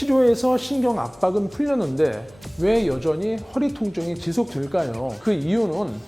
치료에서 신경 압박은 풀렸는데 왜 여전히 허리 통증이 지속될까요? 그 이유는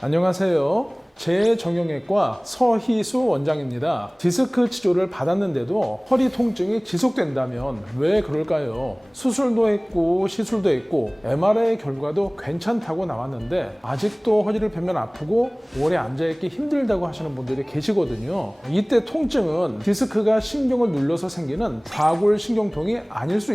안녕하세요. 재정형외과 서희수 원장입니다. 디스크 치료를 받았는데도 허리 통증이 지속된다면 왜 그럴까요? 수술도 했고 시술도 했고 MRI 결과도 괜찮다고 나왔는데 아직도 허리를 펴면 아프고 오래 앉아있기 힘들다고 하시는 분들이 계시거든요. 이때 통증은 디스크가 신경을 눌러서 생기는 좌골 신경통이 아닐 수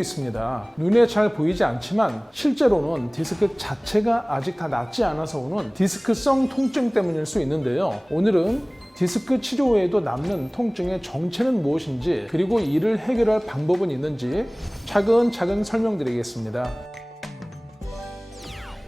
있습니다. 눈에 잘 보이지 않지만 실제로는 디스크 자체가 아직 다 낫지 않아서 오는 디스크성 통증 때문일 수 있는 데요. 오늘은 디스크 치료 외에도 남는 통증의 정체는 무엇인지 그리고 이를 해결할 방법은 있는지 차근차근 설명드리겠습니다.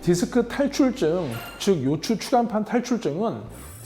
디스크 탈출증, 즉 요추 추간판 탈출증은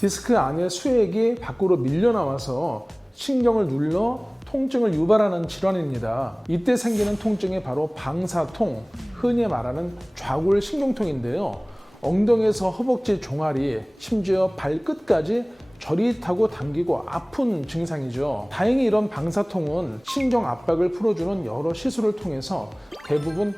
디스크 안에 수액이 밖으로 밀려 나와서 신경을 눌러 통증을 유발하는 질환입니다. 이때 생기는 통증이 바로 방사통, 흔히 말하는 좌골 신경통인데요. 엉덩이에서 허벅지 종아리, 심지어 발끝까지 저릿하고 당기고 아픈 증상이죠. 다행히 이런 방사통은 신경 압박을 풀어주는 여러 시술을 통해서 대부분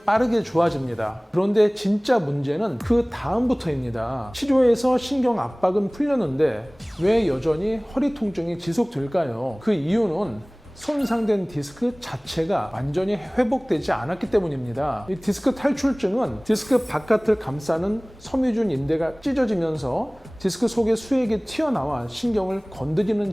빠르게 좋아집니다. 그런데 진짜 문제는 그 다음부터입니다. 치료에서 신경 압박은 풀렸는데 왜 여전히 허리 통증이 지속될까요? 그 이유는 손상된 디스크 자체가 완전히 회복되지 않았기 때문입니다. 이 디스크 탈출증은 디스크 바깥을 감싸는 섬유준 인대가 찢어지면서 디스크 속의 수액이 튀어나와 신경을 건드리는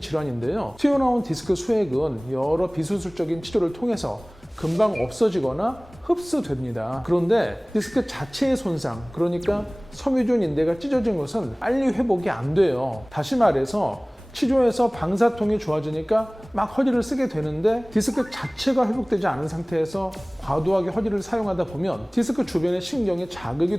질환인데요. 튀어나온 디스크 수액은 여러 비수술적인 치료를 통해서 금방 없어지거나 흡수됩니다. 그런데 디스크 자체의 손상, 그러니까 섬유준 인대가 찢어진 것은 빨리 회복이 안 돼요. 다시 말해서 치료해서 방사통이 좋아지니까 막 허리를 쓰게 되는데 디스크 자체가 회복되지 않은 상태에서 과도하게 허리를 사용하다 보면 디스크 주변의 신경이 자극이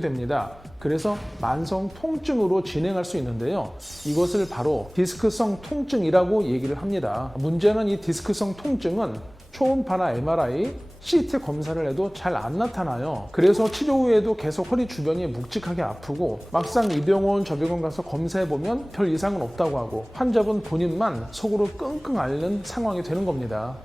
됩니다. 그래서 만성 통증으로 진행할 수 있는데요. 이것을 바로 디스크성 통증이라고 얘기를 합니다. 문제는 이 디스크성 통증은 초음파나 MRI, CT 검사를 해도 잘 안 나타나요. 그래서 치료 후에도 계속 허리 주변이 묵직하게 아프고 막상 이 병원 저 병원 가서 검사해 보면 별 이상은 없다고 하고 환자분 본인만 속으로 끙끙 앓는 상황이 되는 겁니다.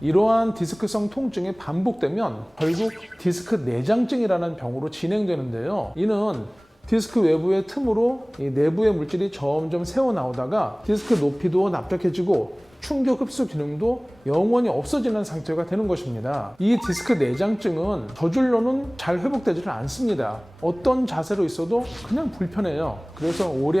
이러한 디스크성 통증이 반복되면 결국 디스크 내장증이라는 병으로 진행되는데요. 이는 디스크 외부의 틈으로 이 내부의 물질이 점점 새어 나오다가 디스크 높이도 납작해지고 충격 흡수 기능도 영원히 없어지는 상태가 되는 것입니다. 이 디스크 내장증은 저절로는 잘 회복되지를 않습니다. 어떤 자세로 있어도 그냥 불편해요. 그래서 오래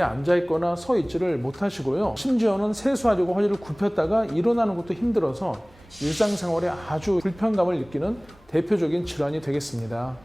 앉아 있거나 서 있지를 못하시고요. 심지어는 세수하려고 허리를 굽혔다가 일어나는 것도 힘들어서 일상생활에 아주 불편감을 느끼는 대표적인 질환이 되겠습니다.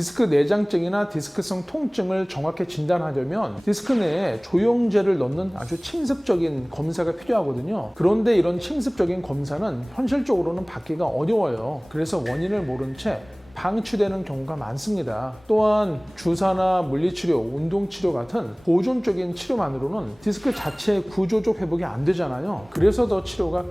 디스크 내장증이나 디스크성 통증을 정확히 진단하려면 디스크 내에 조영제를 넣는 아주 침습적인 검사가 필요하거든요. 그런데 이런 침습적인 검사는 현실적으로는 받기가 어려워요. 그래서 원인을 모른 채 방치되는 경우가 많습니다. 또한 주사나 물리치료, 운동치료 같은 보존적인 치료만으로는 디스크 자체의 구조적 회복이 안 되잖아요. 그래서 더 치료가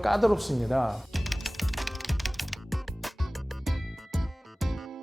까다롭습니다.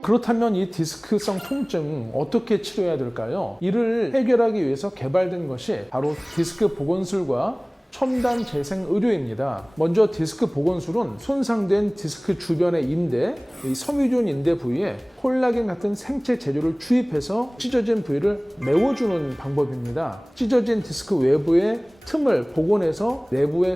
그렇다면 이 디스크성 통증 어떻게 치료해야 될까요? 이를 해결하기 위해서 개발된 것이 바로 디스크 보건술과 첨단 재생 의료입니다. 먼저 디스크 보건술은 손상된 디스크 주변의 인대, 이 섬유준 인대 부위에 콜라겐 같은 생체 재료를 주입해서 찢어진 부위를 메워주는 방법입니다. 찢어진 디스크 외부의 틈을 복원해서 내부의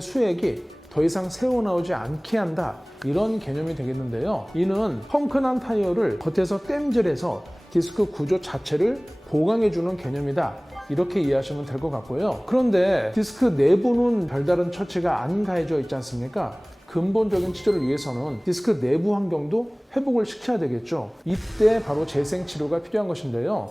수액이 더 이상 새어 나오지 않게 한다. 이런 개념이 되겠는데요. 이는 펑크난 타이어를 겉에서 땜질해서 디스크 구조 자체를 보강해주는 개념이다. 이렇게 이해하시면 될 것 같고요. 그런데 디스크 내부는 별다른 처치가 안 가해져 있지 않습니까? 근본적인 치료를 위해서는 디스크 내부 환경도 회복을 시켜야 되겠죠. 이때 바로 재생 치료가 필요한 것인데요.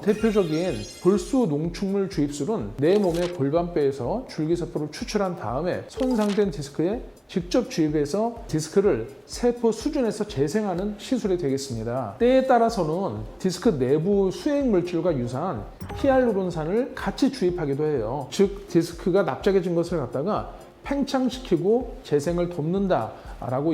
대표적인 골수 농축물 주입술은 내 몸의 골반뼈에서 줄기세포를 추출한 다음에 손상된 디스크에 직접 주입해서 디스크를 세포 수준에서 재생하는 시술이 되겠습니다. 때에 따라서는 디스크 내부 수액 물질과 유사한 히알루론산을 같이 주입하기도 해요. 즉 디스크가 납작해진 것을 갖다가 팽창시키고 재생을 돕는다라고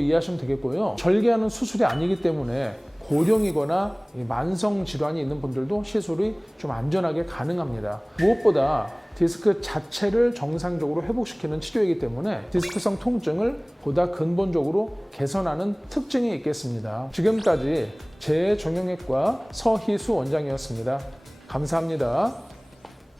이해하시면 되겠고요. 절개하는 수술이 아니기 때문에 고령이거나 이 만성 질환이 있는 분들도 시술이 좀 안전하게 가능합니다. 무엇보다 디스크 자체를 정상적으로 회복시키는 치료이기 때문에 디스크성 통증을 보다 근본적으로 개선하는 특징이 있겠습니다. 지금까지 재정형외과 서희수 원장이었습니다. 감사합니다.